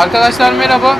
Arkadaşlar merhaba.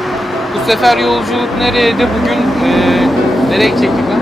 Bu sefer yolculuk nereydi? Bugün eee nereye gidecektik lan?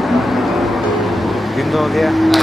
Gündoğdu'ya. Ha,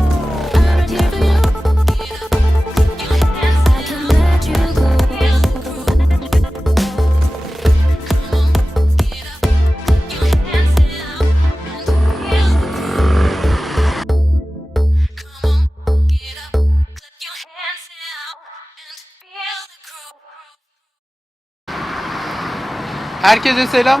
Herkese selam.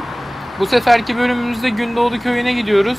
Bu seferki bölümümüzde Gündoğdu köyüne gidiyoruz.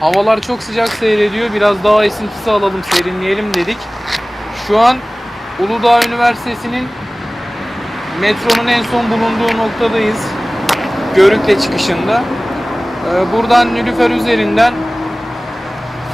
Havalar çok sıcak seyrediyor. Biraz daha esintisi alalım, serinleyelim dedik. Şu an Uludağ Üniversitesi'nin metronun en son bulunduğu noktadayız. Görükle çıkışında. Ee, Buradan Nülüfer üzerinden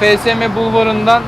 FSM Bulvarı'ndan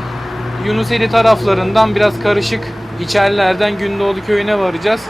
Yunuseli taraflarından biraz karışık içerilerden Gündoğdu köyüne varacağız.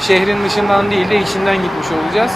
Şehrin dışından değil de içinden gitmiş olacağız.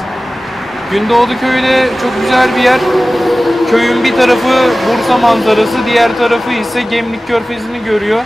Gündoğdu köyü de çok güzel bir yer. Köyün bir tarafı Bursa manzarası, diğer tarafı ise Gemlik Körfezi'ni görüyor.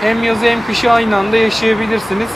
Hem yazı hem kışı aynı anda yaşayabilirsiniz.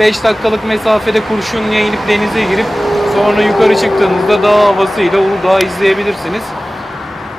5 dakikalık mesafede kurşun yayılıp denize girip sonra yukarı çıktığınızda dağ havasıyla Uludağ'ı izleyebilirsiniz.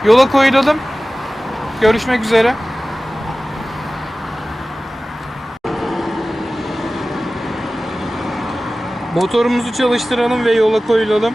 Yola koyulalım. Görüşmek üzere. Motorumuzu çalıştıralım ve yola koyulalım.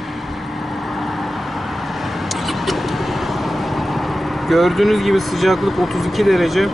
Gördüğünüz gibi sıcaklık 32 derece.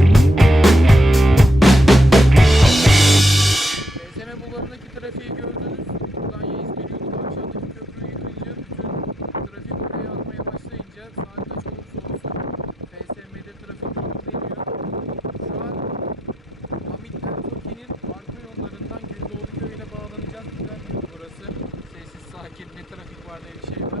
Ne trafik var ne bir şey var.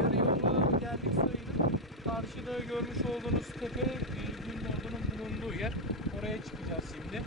Yarı yolda geldik sayılır. Karşıda görmüş olduğunuz tepe e, Gündoğdu'nun bulunduğu yer. Oraya çıkacağız şimdi.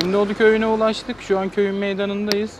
Gündoğdu köyüne ulaştık. Şu an köyün meydanındayız.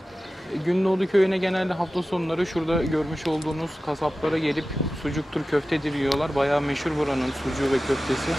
Gündoğdu köyüne genelde hafta sonları şurada görmüş olduğunuz kasaplara gelip sucuktur, köftedir yiyorlar. Bayağı meşhur buranın sucuğu ve köftesi.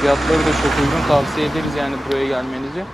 Fiyatları da çok uygun. Tavsiye ederiz yani buraya gelmenizi.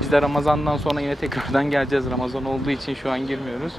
Biz de Ramazan'dan sonra yine tekrardan geleceğiz. Ramazan olduğu için şu an girmiyoruz.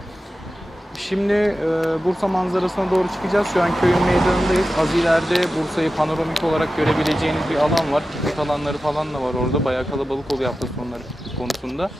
Şimdi e, Bursa manzarasına doğru çıkacağız. Şu an köyün meydanındayız. Az ileride Bursa'yı panoramik olarak görebileceğiniz bir alan var. Piknik alanları falan da var orada. Bayağı kalabalık oluyor hafta sonları konusunda.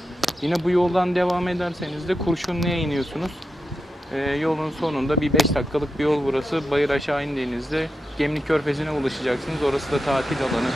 Yine bu yoldan devam ederseniz de Kurşunlu'ya iniyorsunuz. E, yolun sonunda bir 5 dakikalık bir yol burası. Bayır aşağı indiğinizde Gemlik Körfezi'ne ulaşacaksınız. Orası da tatil alanı.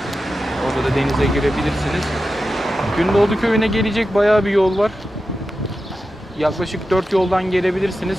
Orada da denize girebilirsiniz. Gündoğdu köyüne gelecek bayağı bir yol var. Yaklaşık 4 yoldan gelebilirsiniz.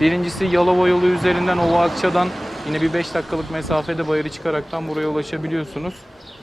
Birincisi Yalova yolu üzerinden Ova Akça'dan yine bir 5 dakikalık mesafede bayırı çıkaraktan buraya ulaşabiliyorsunuz.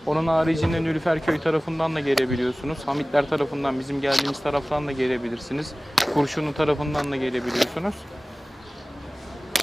Onun haricinde Nülüferköy tarafından da gelebiliyorsunuz. Hamitler tarafından bizim geldiğimiz taraftan da gelebilirsiniz. Kurşunlu tarafından da gelebiliyorsunuz.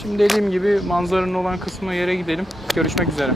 Şimdi dediğim gibi manzaranın olan kısmı yere gidelim. Görüşmek üzere.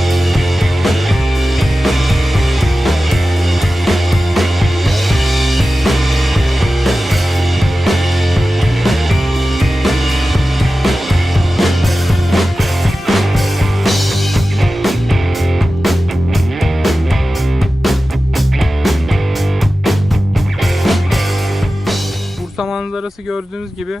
Manzarası gördüğünüz gibi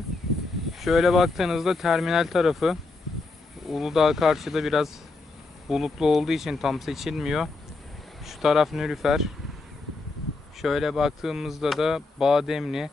şöyle baktığınızda terminal tarafı Uludağ karşıda biraz bulutlu olduğu için tam seçilmiyor. Şu taraf Nülüfer. Şöyle baktığımızda da Bademli.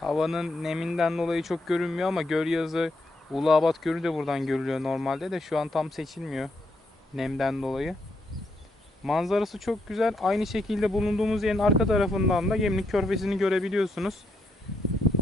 Havanın neminden dolayı çok görünmüyor ama Gölyazı Uluabat Gölü de buradan görülüyor normalde de şu an tam seçilmiyor nemden dolayı. Manzarası çok güzel. Aynı şekilde bulunduğumuz yerin arka tarafından da Gemlik Körfezi'ni görebiliyorsunuz.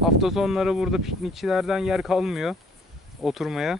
Hafta sonları burada piknikçilerden yer kalmıyor oturmaya.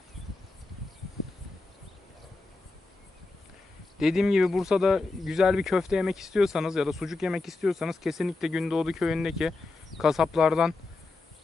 Dediğim gibi Bursa'da güzel bir köfte yemek istiyorsanız ya da sucuk yemek istiyorsanız kesinlikle Gündoğdu köyündeki kasaplardan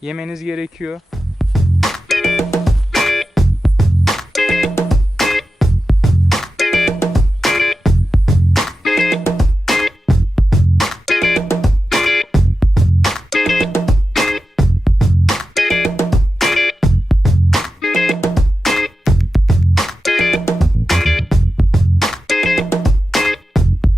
yemeniz gerekiyor.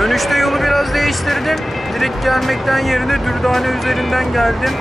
Dönüşte yolu biraz değiştirdim. Direkt gelmekten yerine Dürdane üzerinden geldim.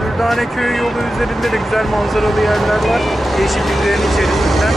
Dürdane köyü yolu üzerinde de güzel manzaralı yerler var. Yeşilliklerin içerisinden.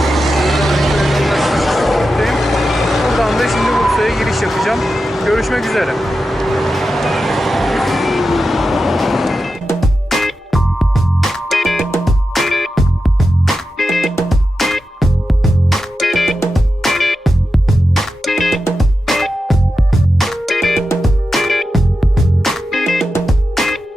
Buradan da şimdi Bursa'ya giriş yapacağım. Görüşmek üzere.